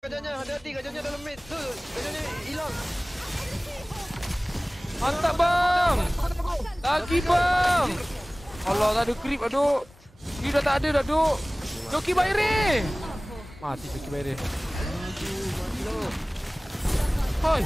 Gajahnya, hati-hati gajahnya dalam mid. Tu, gajahnya hilang. Mantap bang. Lagi bang. Allah tak ada creep aduk. Creep dah tak ada dah duk. Joki Bayre. Mati Joki Bayre. Hoi.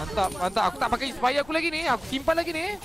Mantap, mantap. Aku tak pakai inspire aku lagi ni. Aku simpan lagi ni.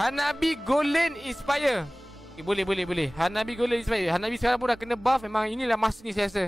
Hanabi Golden Inspire. Okay, boleh, boleh, boleh. Hanabi Golden Inspire. Hanabi sekarang pun dah kena buff. Memang inilah masa ni saya rasa.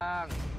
Bang.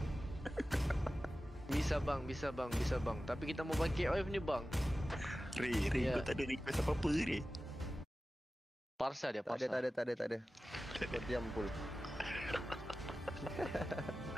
Bisa bang, bisa bang, bisa bang. Tapi kita mau bangkit wave ni bang. Ray, Ya. kau tak ada request apa-apa Ray Parsa dia, Tak ada, parsa. tak ada, tak ada, tak ada. Kau diam pul.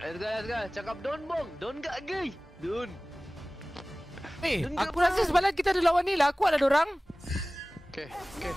Edgar, Edgar, cakap don bong. Don gak gay. Don. Eh, Enggak, aku rasa semalam kita ada lawan ni lah. Kuat ada orang. Okay, okay.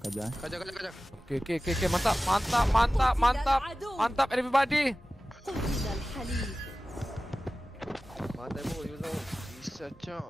Kaja Kajak, kajak, kajak. Okay, okay, okay, okay. Mantap, mantap, mantap, mantap. Mantap everybody. انت مو يوزو يسچا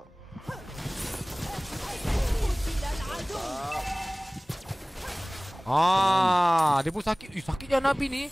Ah, dia pun sakit. Eh, sakit je Nabi ni. Eh,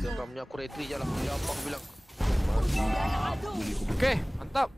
Sebenarnya aku retri je lah. Ya, bilang. Okay, mantap.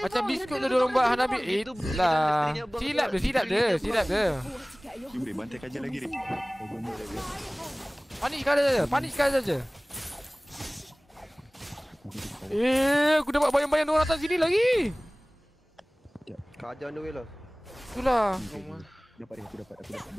Macam biskut tu diorang buat Hanabi. Itulah. Silap dia, silap dia. Silap dia. Dia bantai kajian lagi ni. Panik sekali saja. Panik sekali saja. Eh, aku dapat bayang-bayang orang atas sini lagi. Kau ajar lah. Itulah. Dapat dia, aku dapat, aku dapat.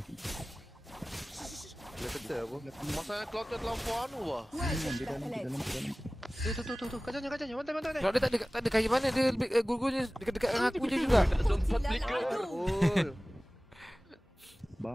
Dia kata apa? Masa kelaut tu telah puan tu. Dia dalam, dia dalam, dia dalam. Eh tu tu tu tu kacanya kacanya mantai mantai mantai Kalau dia tak ada, tak ada kayu mana dia lebih eh, uh, gurgunya dekat dekat dengan aku je juga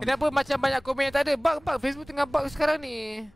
Kenapa macam banyak komen yang tak ada bug bug Facebook tengah bug sekarang ni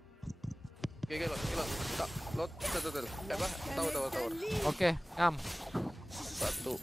Okay, okay, lock, okay. Tak, lot, tak, tak. Eh, bah, tower, tower, tower. Okay, ngam. Satu.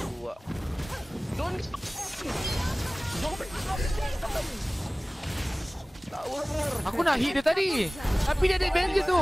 Dua. Don't... Tower. Aku nak hit dia tadi. Tapi dia ada barrier tu.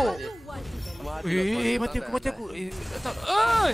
Eh, mati aku, mati aku. Eh, tak. Eh!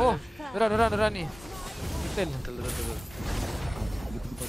Oh, run, run, run, ni. Kita ni.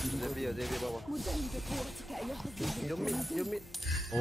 Dia biar, Zebia, Zebia bawah.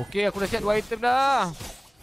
Okey aku dah siap dua item dah.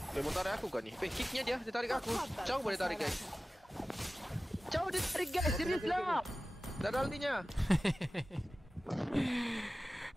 Dia mau tarik aku kan ni? Pen kicknya dia, dia tarik aku. Jauh boleh tarik guys. Jauh dia tarik guys, serius lah. Dah ultinya.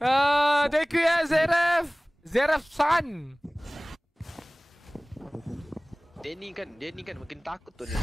Ah, thank you ya Zeref. Zeref San. Denny kan, Denny kan makin takut tu ni.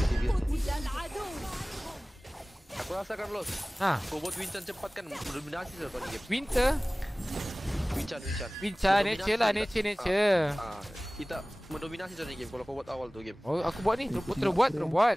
Aku rasa Carlos. Ha. Kau buat Winter cepat kan, dominasi sebab lah ni. Winter. Winchan Winchan Winchan Nature lah Nature Nature, nature. Uh, Kita mendominasi macam ni game Kalau kau buat awal tu game. Oh aku buat ni Terus terus buat Terus buat.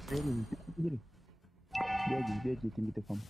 Dia je Dia je team kita farm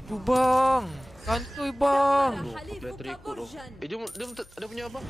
Aduh bang. Santuy bang. Bateri kurung Eh dia, dia, ada punya apa?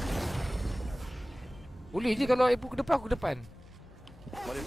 Boleh je kalau aku ke depan aku ke depan. Mari.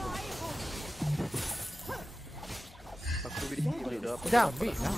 Dah ambil lah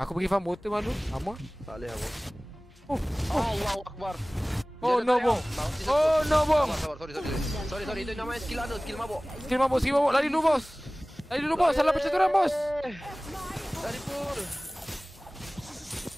Aku pergi farm botol mana tu? Sama Tak boleh aku Oh, oh. oh Allah Akbar. Oh no bong Oh no bong Sorry sorry. Sorry sorry itu namanya skill ada skill mabok Skill mabok skill mabok lari dulu bos. Lari dulu bos. Salah percaturan bos. Lari pun.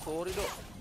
Sorry dok.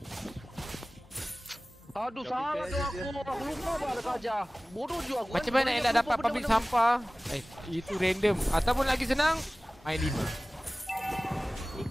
Aduh salah tu aku. Aku lupa apa ada kajah. Bodoh juga aku. Macam mana nak dapat public sampah? Eh, itu random. Ataupun lagi senang, main lima.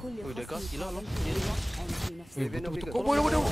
Oh, dia kasih lah. Eh, betul-betul. Oh, bodoh, bodoh.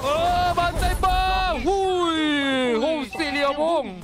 Oh, bantai bang! Hui! Oh, stay dia, bong!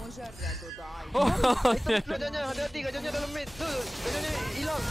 Oh, hati-hati. Gajahnya dalam mid. Gajahnya hilang.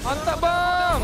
Mantap bang.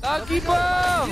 Lagi bang.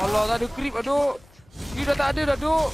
Allah tak ada creep aduk. Ini dah tak ada dah duk.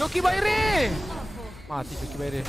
Joki Bayre. Mati Joki Bayre.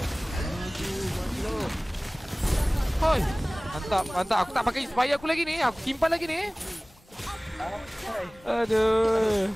Hoi. Mantap, mantap. Aku tak pakai inspire aku lagi ni. Aku simpan lagi ni. Aduh.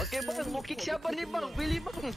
Okey bang, mau kick siapa ni bang? Pilih bang.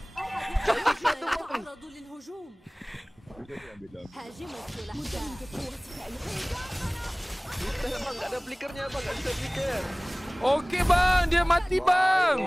Kick satu bang. Kita bang tak ada flickernya bang tak bisa flicker. Okey bang dia mati bang.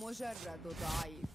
Mujarrad da'if.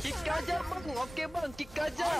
Kick aja bang. Okey bang kick aja.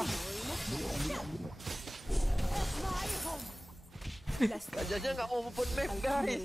Kajaja nggak mau open map guys.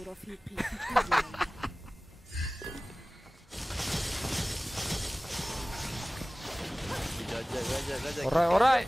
Alright, alright.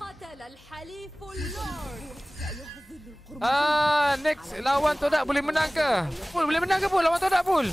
قتل الحليف اللورد سيهزم القرمز Ah, next lawan Todak boleh menang ke? Pul boleh menang ke Pul lawan Todak Pul?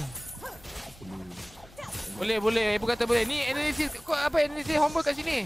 Boleh, boleh. Ibu kata boleh. Ni analisis kau apa analisis homework kat sini.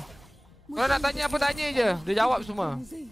Kalau nak tanya apa tanya je. Dia jawab semua. قرمزي.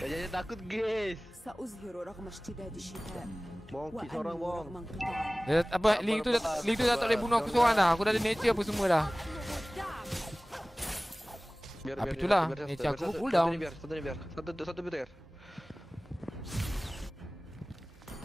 Gajahnya takut guys. سأظهر رغم اشتداد الشتاء Monkey seorang وأنمو bong. رغم انقطاع Dia, apa link tu dah, link tu dah tak boleh bunuh aku seorang dah. Aku dah ada nature apa semua dah. Biar, Tapi itulah, nature aku satu, cool satu down. ni biar, satu ni biar. Satu satu biar.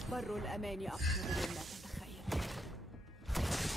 بر الأمان أقرب مما تتخيل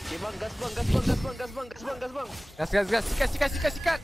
Okay bang, gas bang, gas bang, gas bang, gas bang, gas bang, gas bang. Gas gas gas sikat sikat sikat sikat.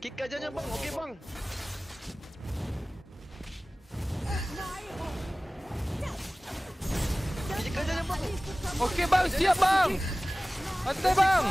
Kick gajahnya bang, okey bang. Okey bang, siap bang. Santai bang.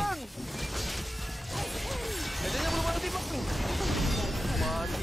Gajahnya belum mati bang.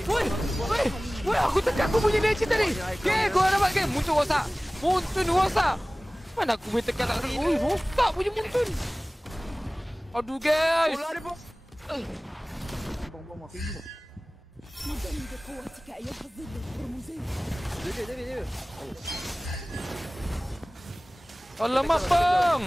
Woi, woi. Woi, aku tekan aku punya nature tadi. Okay, kau dapat ke? Muncul rosak. Muntun rosak. Mana aku boleh tekan tak kena. Ui, rosak punya muntun. Aduh guys. Ular dia bang. مدن بقوتك أيها الظل القرمزي Jaga, jaga, jaga. Alamak bang.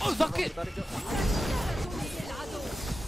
Oh sakit.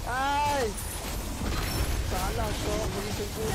Hai. Salah kau boleh tunggu.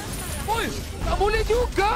Oi, tak boleh juga.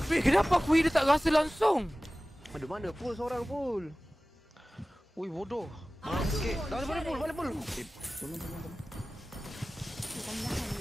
Tapi kenapa aku dia tak rasa langsung? Mana mana full seorang full. Oi bodoh. Ah, sakit. Dah boleh full, boleh full.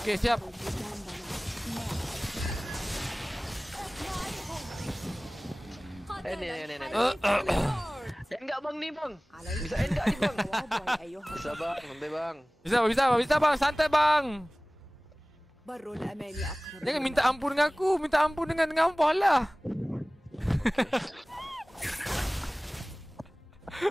Okey, siap. Eh. eh, eh. Enggak bang ni bang. Bisa enggak ni bang? Bisa bang, sampai bang. Bisa bang, bisa bang, santai bang. Barul amani. Jangan minta ampun dengan aku, minta ampun dengan ngampah lah.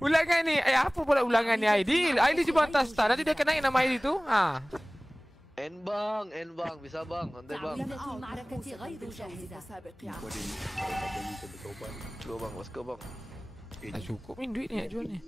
ulangan ni, eh apa pula ulangan ni Aidil? Aidil cuba hantar star, nanti dia akan naik nama Aidil tu. Haa. End bang, end bang, bisa bang, santai bang. لم أعد معركتي غير جاهزة سابق يا Cuba bang, let's go bang. Tak cukup ni duit ni nak jual ni.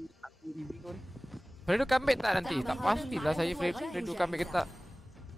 Fredo comeback tak nanti? Tak pastilah saya Fredo, Fredo comeback ke tak.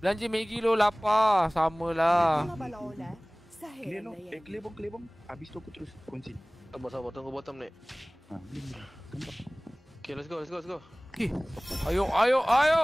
Belanja Maggi lo lapar. Samalah. طلب العلا سهل Clear no. Eh, الليالي clear bong, clear bong. Habis tu aku terus concede. Sabar sabar, tunggu bottom ni. Ha, clear bong. Nampak? Okay, let's go, let's go, let's go. Okey. Ayo, ayo, ayo.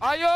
Ayo.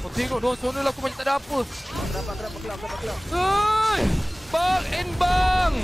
Oh tengok sana lah aku macam tak ada apa. Kenapa, kenapa, kelap, kenapa, kelap. Oi! Bang and bang.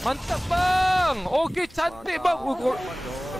Mantap bang. Okey cantik bang. Kau, kau,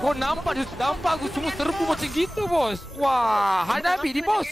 kau nampak dia nampak aku semua serbu macam gitu bos. Wah, Hanabi ni bos.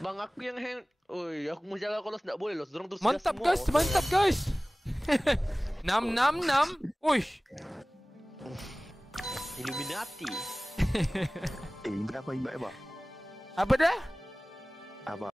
Bang aku yang hand Oi, aku mau jaga kalau tak boleh loh. Dorang terus Mantap guys, mantap guys. Nam nam nam. Uish. Illuminati. Eh, berapa imbak apa? Apa dah? Apa?